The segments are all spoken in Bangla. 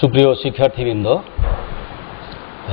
সুপ্রিয় শিক্ষার্থীবৃন্দ,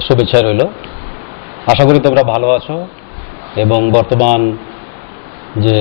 শুভেচ্ছা রইল। আশা করি তোমরা ভালো আছো এবং বর্তমান যে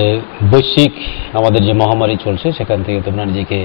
বৈশ্বিক আমাদের যে মহামারী চলছে, সেখান থেকে তোমরা নিজেকে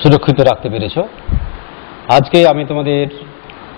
সুরক্ষিত রাখতে পেরেছ। আজকে আমি তোমাদের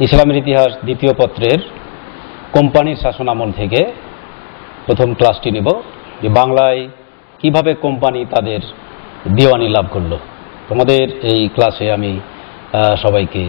ইসলামের ইতিহাস দ্বিতীয় পত্রের কোম্পানির শাসন আমল থেকে প্রথম ক্লাসটি নেব, যে বাংলায় কীভাবে কোম্পানি তাদের দেওয়ানি লাভ করল। তোমাদের এই ক্লাসে আমি সবাইকে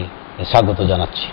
স্বাগত জানাচ্ছি।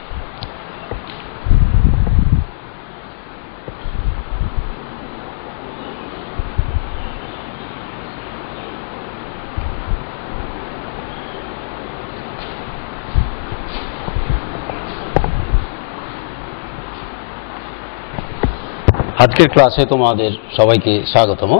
আজকের ক্লাসে তোমাদের সবাইকে স্বাগতম।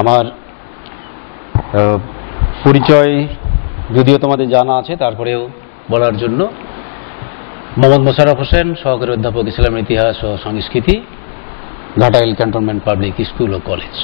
আমার পরিচয় যদিও তোমাদের জানা আছে, তারপরেও বলার জন্য। মোহাম্মদ মোশারফ হোসেন, সহকারী অধ্যাপক ইসলামের ইতিহাস ও সংস্কৃতি, ঘাটাইল ক্যান্টনমেন্ট পাবলিক স্কুল ও কলেজ।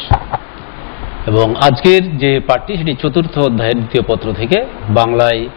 এবং আজকের যে পাঠটি, সেটি চতুর্থ অধ্যায়ের দ্বিতীয় পত্র থেকে বাংলায়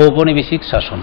ঔপনিবেশিক শাসন।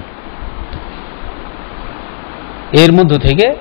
এর মধ্য থেকে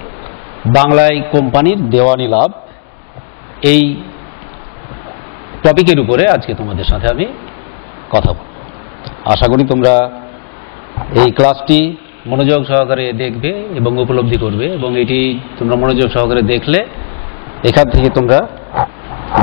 বাংলায় কোম্পানির দেওয়ানি লাভ এই টপিকের উপরে আজকে তোমাদের সাথে আমি কথা বলব। আশা করি তোমরা এই ক্লাসটি মনোযোগ সহকারে দেখবে এবং উপলব্ধি করবে এবং এটি তোমরা মনোযোগ সহকারে দেখলে এখান থেকে তোমরা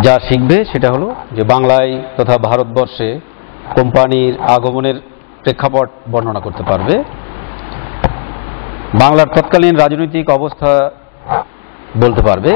যা শিখবে সেটা হলো যে বাংলায় তথা ভারতবর্ষে কোম্পানির আগমনের প্রেক্ষাপট বর্ণনা করতে পারবে। বাংলার তৎকালীন রাজনৈতিক অবস্থা বলতে পারবে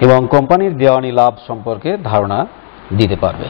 এবং কোম্পানির দেওয়ানি লাভ সম্পর্কে ধারণা দিতে পারবে।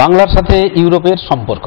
বাংলার সাথে ইউরোপের সম্পর্ক।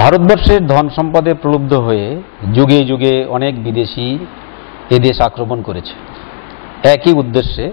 ভারতবর্ষের ধন সম্পদে প্রলুব্ধ হয়ে যুগে যুগে অনেক বিদেশি এদেশ আক্রমণ করেছে। একই উদ্দেশ্যে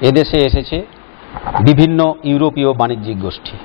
এদেশে এসেছে বিভিন্ন ইউরোপীয় বাণিজ্যিক গোষ্ঠী।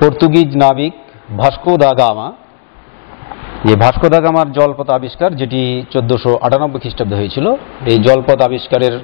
পর্তুগিজ নাবিক ভাস্কো দা গামা যে ভাস্কো দা গামার জলপথ আবিষ্কার, যেটি চোদ্দোশো আটানব্বই খ্রিস্টাব্দে হয়েছিল, এই জলপথ আবিষ্কারের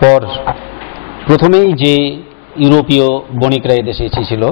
পর প্রথমেই যে ইউরোপীয় বণিকরা এদেশে এসেছিল।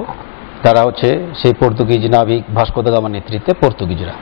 তারা হচ্ছে সেই পর্তুগিজ নাবিক ভাস্কো দা গামার নেতৃত্বে পর্তুগিজরা।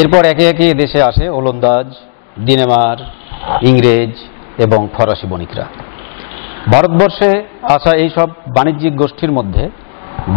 এরপর একে একে এদেশে আসে ওলন্দাজ দিনেমার ইংরেজ এবং ফরাসি বণিকরা। ভারতবর্ষে আসা এইসব বাণিজ্যিক গোষ্ঠীর মধ্যে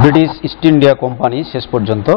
ব্রিটিশ ইস্ট ইন্ডিয়া কোম্পানি শেষ পর্যন্ত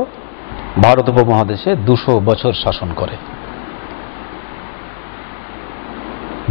ভারত উপমহাদেশে দুশো বছর শাসন করে।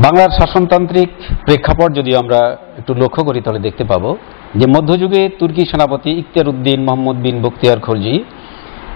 বাংলার শাসনতান্ত্রিক প্রেক্ষাপট যদি আমরা একটু লক্ষ্য করি, তাহলে দেখতে পাবো যে মধ্যযুগে তুর্কি সেনাপতি ইখতিয়ার উদ্দিন মোহাম্মদ বিন বখতিয়ার খলজি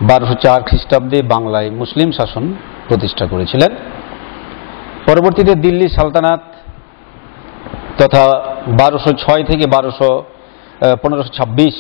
বারোশো চার খ্রিস্টাব্দে বাংলায় মুসলিম শাসন প্রতিষ্ঠা করেছিলেন। পরবর্তীতে দিল্লি সালতানাত তথা বারোশো ছয় থেকে বারোশো পনেরোশো ছাব্বিশ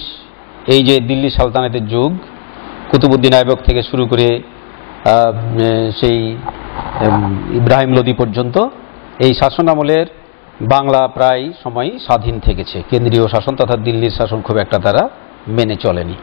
এই যে দিল্লি সালতানাতের যুগ, কুতুবুদ্দিন আইবক থেকে শুরু করে সেই ইব্রাহিম লোদি পর্যন্ত এই শাসন আমলের বাংলা প্রায় সময় স্বাধীন থেকেছে। কেন্দ্রীয় শাসন তথা দিল্লির শাসন খুব একটা তারা মেনে চলেনি।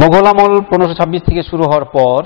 মোগল আমল পনেরোশো ছাব্বিশ থেকে শুরু হওয়ার পর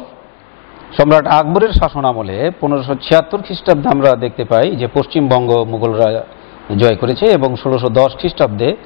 সম্রাট আকবরের শাসন আমলে পনেরোশো ছিয়াত্তর খ্রিস্টাব্দে আমরা দেখতে পাই যে পশ্চিমবঙ্গ মুঘলরা জয় করেছে এবং ষোলোশো দশ খ্রিস্টাব্দে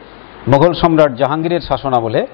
মোগল সম্রাট জাহাঙ্গীরের শাসন আমলে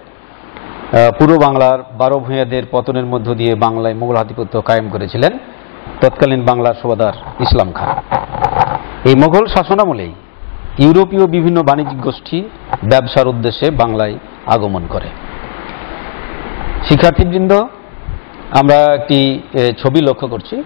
পূর্ব বাংলার বারো ভূঁইয়াদের পতনের মধ্য দিয়ে বাংলায় মোগল আধিপত্য কায়েম করেছিলেন। তৎকালীন বাংলার সুবাদার ইসলাম খান। এই মোগল শাসনামলেই ইউরোপীয় বিভিন্ন বাণিজ্যিক গোষ্ঠী ব্যবসার উদ্দেশ্যে বাংলায় আগমন করে। শিক্ষার্থীবৃন্দ, আমরা একটি ছবি লক্ষ্য করছি।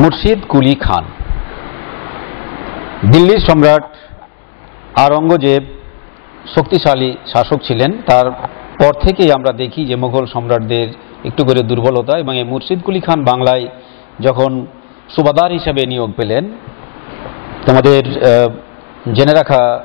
মুর্শিদ কুলি খান, দিল্লির সম্রাট আরঙ্গজেব শক্তিশালী শাসক ছিলেন। তার পর থেকেই আমরা দেখি যে মোগল সম্রাটদের একটু করে দুর্বলতা এবং এই মুর্শিদ কুলি খান বাংলায় যখন সুবাদার হিসাবে নিয়োগ পেলেন, তোমাদের জেনে রাখা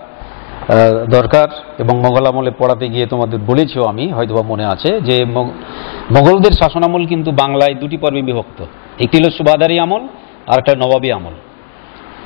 দরকার এবং মোগল আমলে পড়াতে গিয়ে তোমাদের বলেছিও আমি, হয়তোবা মনে আছে, যে মগ- মোগলদের শাসনামল কিন্তু বাংলায় দুটি পর্বে বিভক্ত। একটি হলো সুবাদারি আমল, আর একটা নবাবী আমল।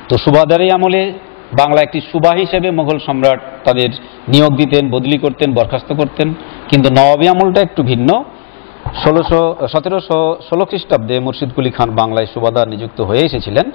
তো সুবাদারি আমলে বাংলা একটি সুবাহ হিসেবে মোগল সম্রাট তাদের নিয়োগ দিতেন, বদলি করতেন, বরখাস্ত করতেন, কিন্তু নবাবী আমলটা একটু ভিন্ন। ষোলোশো, সতেরোশো ষোলো খ্রিস্টাব্দে মুর্শিদ কুলি খান বাংলায় সুবাদার নিযুক্ত হয়ে এসেছিলেন।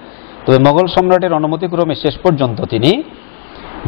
তবে মোগল সম্রাটের অনুমতিক্রমে শেষ পর্যন্ত তিনি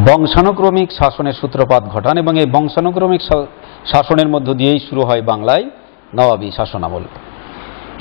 বংশানুক্রমিক শাসনের সূত্রপাত ঘটান এবং এই বংশানুক্রমিক শাসনের মধ্য দিয়েই শুরু হয় বাংলায় নবাবী শাসনামল।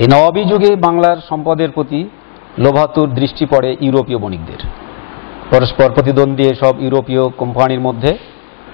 এই নবাবী যুগে বাংলার সম্পদের প্রতি লোভাতুর দৃষ্টি পড়ে ইউরোপীয় বণিকদের। পরস্পর প্রতিদ্বন্দ্বী সব ইউরোপীয় কোম্পানির মধ্যে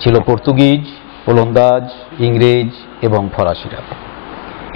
ছিল পর্তুগিজ ওলন্দাজ ইংরেজ এবং ফরাসিরা।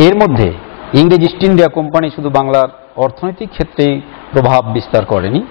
এর মধ্যে ইংরেজ ইস্ট ইন্ডিয়া কোম্পানি শুধু বাংলার অর্থনৈতিক ক্ষেত্রেই প্রভাব বিস্তার করেনি।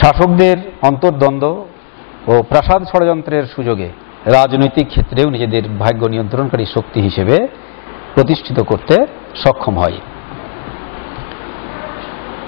শাসকদের অন্তর্দ্বন্দ্ব ও প্রাসাদ ষড়যন্ত্রের সুযোগে রাজনৈতিক ক্ষেত্রেও নিজেদের ভাগ্য নিয়ন্ত্রণকারী শক্তি হিসেবে প্রতিষ্ঠিত করতে সক্ষম হয়।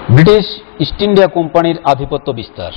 ব্রিটিশ ইস্ট ইন্ডিয়া কোম্পানির আধিপত্য বিস্তার।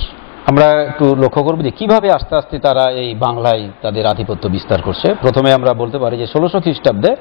আমরা একটু লক্ষ্য করব যে কীভাবে আস্তে আস্তে তারা এই বাংলায় তাদের আধিপত্য বিস্তার করছে। প্রথমে আমরা বলতে পারি যে ষোলোশো খ্রিস্টাব্দে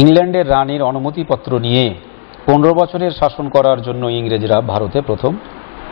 ইংল্যান্ডের রানীর অনুমতিপত্র নিয়ে পনেরো বছরের শাসন করার জন্য ইংরেজরা ভারতে প্রথম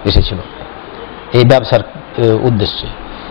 এসেছিল। এই ব্যবসার উদ্দেশ্যে।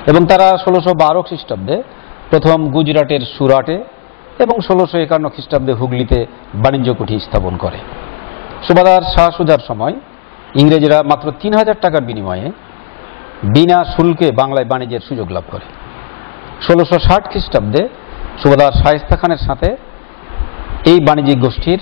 এবং তারা ষোলোশো বারো খ্রিস্টাব্দে প্রথম গুজরাটের সুরাটে এবং ষোলোশো একান্ন খ্রিস্টাব্দে হুগলিতে বাণিজ্য কুঠি স্থাপন করে। সুবাদার শাহ সুজার সময় ইংরেজরা মাত্র তিন হাজার টাকার বিনিময়ে বিনা শুল্কে বাংলায় বাণিজ্যের সুযোগ লাভ করে। ষোলোশো ষাট খ্রিস্টাব্দে সুবাদার শায়েস্তা খানের সাথে এই বাণিজ্যিক গোষ্ঠীর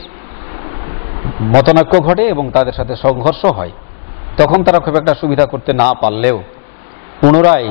মতনাক্য ঘটে এবং তাদের সাথে সংঘর্ষ হয়। তখন তারা খুব একটা সুবিধা করতে না পারলেও পুনরায়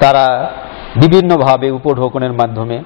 তারা বিভিন্নভাবে উপঢৌকনের মাধ্যমে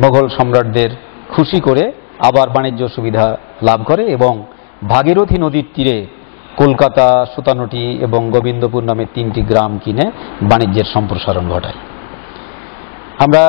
মোগল সম্রাটদের খুশি করে আবার বাণিজ্য সুবিধা লাভ করে এবং ভাগীরথী নদীর তীরে কলকাতা, সুতানটি এবং গোবিন্দপুর নামে তিনটি গ্রাম কিনে বাণিজ্যের সম্প্রসারণ ঘটায়। আমরা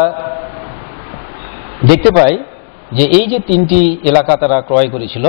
দেখতে পাই যে এই যে তিনটি এলাকা তারা ক্রয় করেছিল,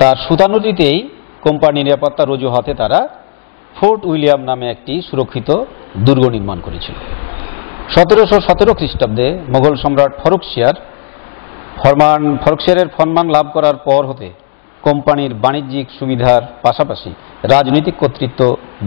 তার সুতানুটিতেই কোম্পানি নিরাপত্তার অজুহাতে তারা ফোর্ট উইলিয়াম নামে একটি সুরক্ষিত দুর্গ নির্মাণ করেছিল। সতেরোশো সতেরো খ্রিস্টাব্দে মোগল সম্রাট ফরুকশিয়ার ফরমান, ফরুকশিয়ারের ফরমান লাভ করার পর হতে কোম্পানির বাণিজ্যিক সুবিধার পাশাপাশি রাজনৈতিক কর্তৃত্ব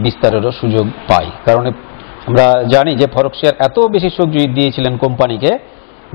বিস্তারেরও সুযোগ পায়। কারণ আমরা জানি যে ফরুকশিয়ার এত বেশি সুযোগ দিয়েছিলেন কোম্পানিকে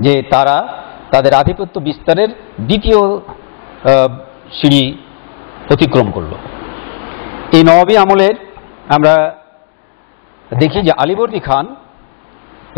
যে তারা তাদের আধিপত্য বিস্তারের দ্বিতীয় সিঁড়ি অতিক্রম করল। এই নবাবী আমলের আমরা দেখি যে আলিবর্দী খান,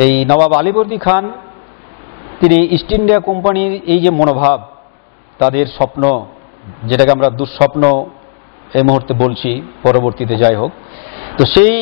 এই নবাব আলিবর্দী খান, তিনি ইস্ট ইন্ডিয়া কোম্পানির এই যে মনোভাব, তাদের স্বপ্ন, যেটাকে আমরা দুঃস্বপ্ন এই মুহূর্তে বলছি, পরবর্তীতে যাই হোক, তো সেই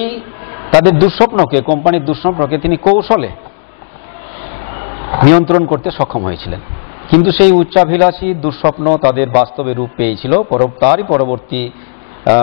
তাদের দুঃস্বপ্নকে, কোম্পানির দুঃস্বপ্নকে তিনি কৌশলে নিয়ন্ত্রণ করতে সক্ষম হয়েছিলেন। কিন্তু সেই উচ্চাভিলাষী দুঃস্বপ্ন তাদের বাস্তবে রূপ পেয়েছিল। তারই পরবর্তী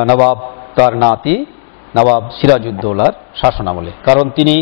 নবাব তার নাতি, নবাব সিরাজউদ্দৌলার শাসনামলে। কারণ তিনি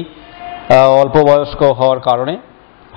অল্প বয়স্ক হওয়ার কারণে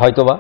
হয়তোবা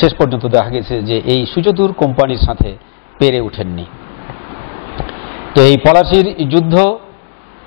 শেষ পর্যন্ত দেখা গেছে যে এই সুচতুর কোম্পানির সাথে পেরে ওঠেননি। তো এই পলাশির যুদ্ধ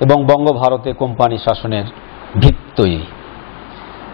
এবং বঙ্গভারতে কোম্পানি শাসনের ভিত তৈরি।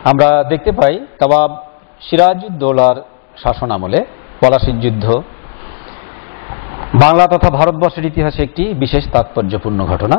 আমরা দেখতে পাই নবাব সিরাজউদ্দৌলার শাসন আমলে পলাশির যুদ্ধ। বাংলা তথা ভারতবর্ষের ইতিহাসে একটি বিশেষ তাৎপর্যপূর্ণ ঘটনা।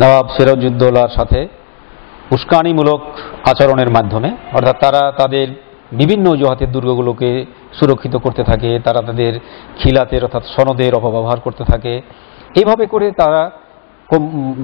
নবাব সিরাজউদ্দৌলার সাথে উস্কানিমূলক আচরণের মাধ্যমে, অর্থাৎ তারা তাদের বিভিন্ন অজুহাতের দুর্গগুলোকে সুরক্ষিত করতে থাকে, তারা তাদের খিলাতের অর্থাৎ সনদের অপব্যবহার করতে থাকে। এইভাবে করে তারা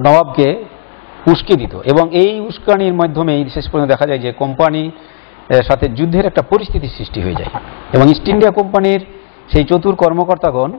নবাবকে উস্কে দিত। এবং এই উস্কানির মাধ্যমেই শেষ পর্যন্ত দেখা যায় যে কোম্পানি সাথে যুদ্ধের একটা পরিস্থিতি সৃষ্টি হয়ে যায়। এবং ইস্ট ইন্ডিয়া কোম্পানির সেই চতুর কর্মকর্তাগণ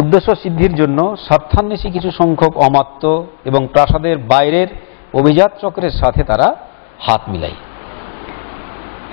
উদ্দেশ্য সিদ্ধির জন্য স্বার্থান্বেষী কিছু সংখ্যক অমাত্য এবং প্রাসাদের বাইরের অভিজাত চক্রের সাথে তারা হাত মিলায়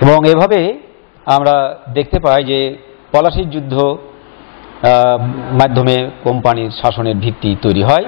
এবং এভাবে আমরা দেখতে পাই যে পলাশির যুদ্ধ মাধ্যমে কোম্পানির শাসনের ভিত্তি তৈরি হয়।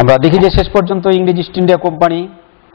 আমরা দেখি যে শেষ পর্যন্ত ইংরেজ ইস্ট ইন্ডিয়া কোম্পানি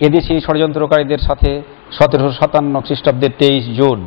এদেশে ষড়যন্ত্রকারীদের সাথে সতেরোশো সাতান্ন খ্রিস্টাব্দের তেইশ জুন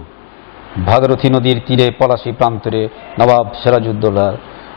ভাগীরথী নদীর তীরে পলাশী প্রান্তরে নবাব সিরাজউদ্দৌলার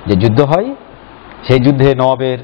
যে যুদ্ধ হয়, সেই যুদ্ধে নবাবের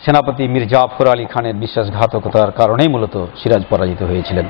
সেনাপতি মীর জাফর আলী খানের বিশ্বাসঘাতকতার কারণেই মূলত সিরাজ পরাজিত হয়েছিলেন।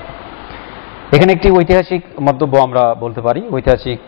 এখানে একটি ঐতিহাসিক মন্তব্য আমরা বলতে পারি। ঐতিহাসিক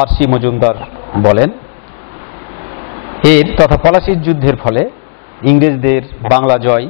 আর সি মজুমদার বলেন, এর তথা পলাশির যুদ্ধের ফলে ইংরেজদের বাংলা জয়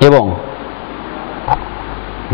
এবং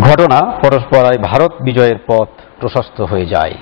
ঘটনা পরস্পরায় ভারত বিজয়ের পথ প্রশস্ত হয়ে যায়।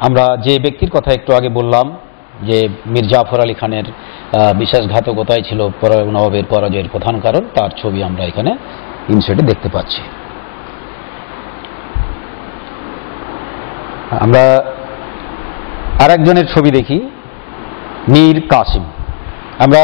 আমরা যে ব্যক্তির কথা একটু আগে বললাম যে মীর জাফর আলী খানের বিশ্বাসঘাতকতাই ছিল নবাবের পরাজয়ের প্রধান কারণ, তার ছবি আমরা এখানে ইনসার্টে দেখতে পাচ্ছি। আমরা আরেকজনের ছবি দেখি, মীর কাসিম। আমরা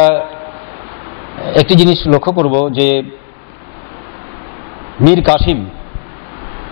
একটি জিনিস লক্ষ্য করব যে মীর কাসিম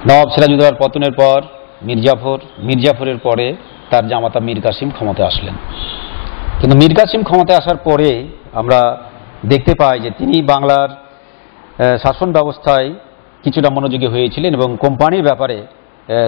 নবাব সিরাজউদ্দৌলার পতনের পর মির্জাফর মির্জাফরের পরে তার জামাতা মীর কাসিম ক্ষমতায় আসলেন। কিন্তু মীর কাসিম ক্ষমতায় আসার পরে আমরা দেখতে পাই যে তিনি বাংলার শাসন ব্যবস্থায় কিছুটা মনোযোগী হয়েছিলেন এবং কোম্পানির ব্যাপারে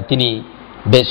তিনি বেশ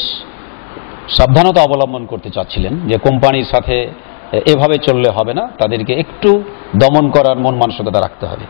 সাবধানতা অবলম্বন করতে চাচ্ছিলেন যে কোম্পানির সাথে এভাবে চললে হবে না। তাদেরকে একটু দমন করার মন মানসিকতা রাখতে হবে।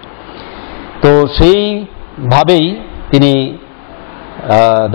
তো সেইভাবেই তিনি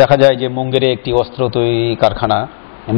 দেখা যায় যে মুঙ্গেরে একটি অস্ত্র তৈরি কারখানা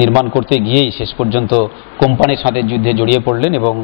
নির্মাণ করতে গিয়েই শেষ পর্যন্ত কোম্পানির সাথে যুদ্ধে জড়িয়ে পড়লেন এবং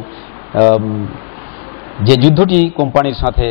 যে যুদ্ধটি কোম্পানির সাথে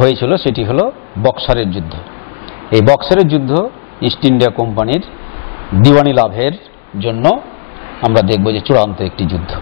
হয়েছিল সেটি হলো বক্সারের যুদ্ধ। এই বক্সারের যুদ্ধ ইস্ট ইন্ডিয়া কোম্পানির দিওয়ানি লাভের জন্য আমরা দেখব যে চূড়ান্ত একটি যুদ্ধ।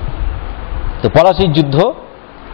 তো পলাশির যুদ্ধ,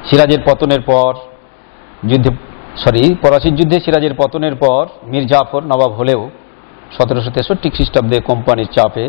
সিরাজের পতনের পর যুদ্ধে সরি পলাশির যুদ্ধে সিরাজের পতনের পর মীর জাফর নবাব হলেও সতেরোশো তেষট্টি খ্রিস্টাব্দে কোম্পানির চাপে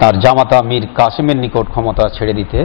তার জামাতা মীর কাসিমের নিকট ক্ষমতা ছেড়ে দিতে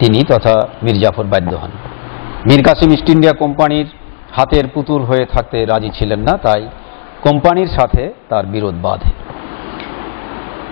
তিনি তথা মীর জাফর বাধ্য হন। মীর কাসিম ইস্ট ইন্ডিয়া কোম্পানির হাতের পুতুল হয়ে থাকতে রাজি ছিলেন না, তাই কোম্পানির সাথে তার বিরোধ বাধে।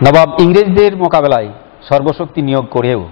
নবাব ইংরেজদের মোকাবেলায় সর্বশক্তি নিয়োগ করেও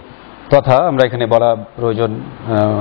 তথা আমরা এখানে বলা প্রয়োজন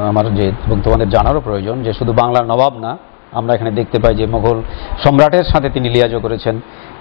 আমার যে তোমাদের জানারও প্রয়োজন যে শুধু বাংলার নবাব না আমরা এখানে দেখতে পাই যে মোগল সম্রাটের সাথে তিনি লিয়াজও করেছেন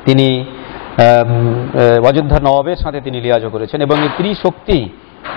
তিনি অযোধ্যা নবাবের সাথে তিনি লিয়াজও করেছেন এবং এই ত্রিশক্তি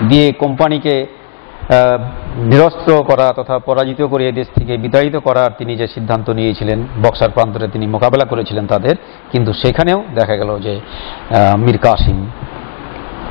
দিয়ে কোম্পানিকে আহ, নিরস্ত্র করা তথা পরাজিত করে দেশ থেকে বিতাড়িত করার তিনি যে সিদ্ধান্ত নিয়েছিলেন বক্সার প্রান্তরে তিনি মোকাবেলা করেছিলেন তাদের কিন্তু সেখানেও দেখা গেল যে মীর কাসিম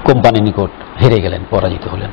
কোম্পানির নিকট হেরে গেলেন, পরাজিত হলেন।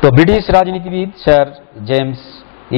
তো ব্রিটিশ রাজনীতিবিদ স্যার জেমস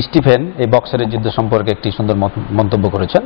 স্টিফেন এই বক্সারের যুদ্ধ সম্পর্কে একটি সুন্দর মন্তব্য করেছেন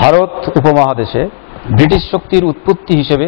ভারত উপমহাদেশে ব্রিটিশ শক্তির উৎপত্তি হিসেবে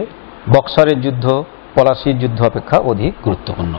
বক্সারের যুদ্ধ, পলাশির যুদ্ধ অপেক্ষা অধিক গুরুত্বপূর্ণ।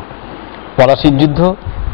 পলাশির যুদ্ধ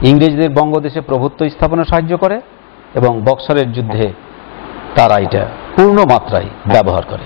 ইংরেজদের বঙ্গদেশে প্রভুত্ব স্থাপনে সাহায্য করে এবং বক্সারের যুদ্ধে তারা এটা পূর্ণ মাত্রায় ব্যবহার করে।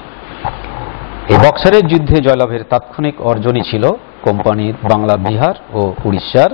এই বক্সারের যুদ্ধে জয়লাভের তাৎক্ষণিক অর্জনই ছিল কোম্পানির বাংলা, বিহার ও উড়িষ্যার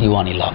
দিওয়ানি লাভ।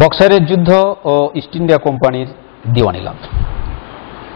বক্সারের যুদ্ধ ও ইস্ট ইন্ডিয়া কোম্পানির দিওয়ানি লাভ।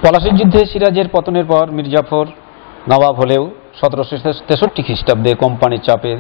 পলাশির যুদ্ধে সিরাজের পতনের পর মির্জাফর নবাব হলেও সতেরোশো তেষট্টি খ্রিস্টাব্দে কোম্পানির চাপে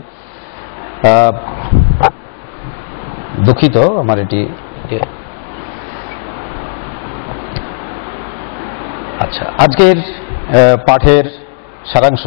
দুঃখিত, আমার এটি আচ্ছা আজকের পাঠের সারাংশ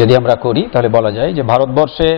যদি আমরা করি, তাহলে বলা যায় যে ভারতবর্ষে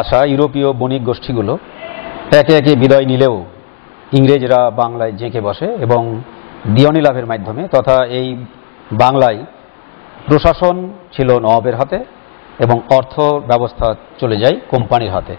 আসা ইউরোপীয় বণিক গোষ্ঠীগুলো একে একে বিদায় নিলেও ইংরেজরা বাংলায় জেঁকে বসে এবং দিয়নি লাভের মাধ্যমে তথা এই বাংলায় প্রশাসন ছিল নবাবের হাতে এবং অর্থ ব্যবস্থা চলে যায় কোম্পানির হাতে।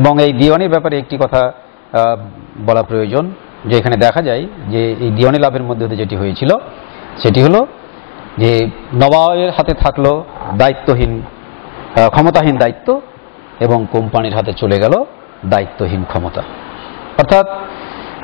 এবং এই দিওয়ানির ব্যাপারে একটি কথা বলা প্রয়োজন, যে এখানে দেখা যায় যে এই দিওয়ানি লাভের মধ্যে যেটি হয়েছিল, সেটি হলো যে নবাবের হাতে থাকল দায়িত্বহীন ক্ষমতাহীন দায়িত্ব এবং কোম্পানির হাতে চলে গেল দায়িত্বহীন ক্ষমতা। অর্থাৎ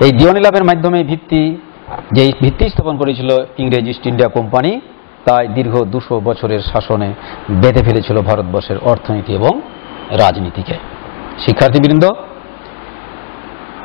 এই দিওয়ানি লাভের মাধ্যমে ভিত্তি, যে ভিত্তি স্থাপন করেছিল ইংরেজ ইস্ট ইন্ডিয়া কোম্পানি, তাই দীর্ঘ দুশো বছরের শাসনে বেঁধে ফেলেছিল ভারতবর্ষের অর্থনীতি এবং রাজনীতিকে। শিক্ষার্থীবৃন্দ,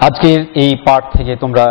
আজকের এই পাঠ থেকে তোমরা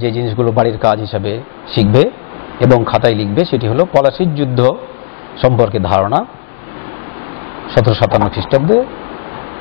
যে জিনিসগুলো বাড়ির কাজ হিসাবে শিখবে এবং খাতায় লিখবে, সেটি হলো পলাশির যুদ্ধ সম্পর্কে ধারণা সতেরো সাতান্ন খ্রিস্টাব্দে।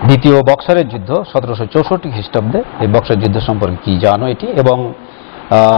দ্বিতীয় বক্সারের যুদ্ধ, সতেরোশো চৌষট্টি খ্রিস্টাব্দে। এই বক্সার যুদ্ধ সম্পর্কে কি জানো এটি? এবং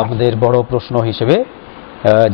আমাদের বড় প্রশ্ন হিসেবে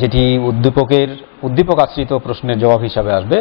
যেটি উদ্দীপকের, উদ্দীপক আশ্রিত প্রশ্নের জবাব হিসাবে আসবে,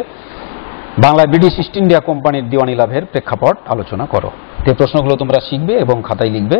বাংলায় ব্রিটিশ ইস্ট ইন্ডিয়া কোম্পানির দিওয়ানি লাভের প্রেক্ষাপট আলোচনা করো। এই প্রশ্নগুলো তোমরা শিখবে এবং খাতায় লিখবে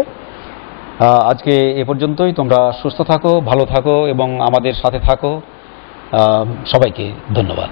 আজকে এ পর্যন্তই। তোমরা সুস্থ থাকো ভালো থাকো এবং আমাদের সাথে থাকো। সবাইকে ধন্যবাদ।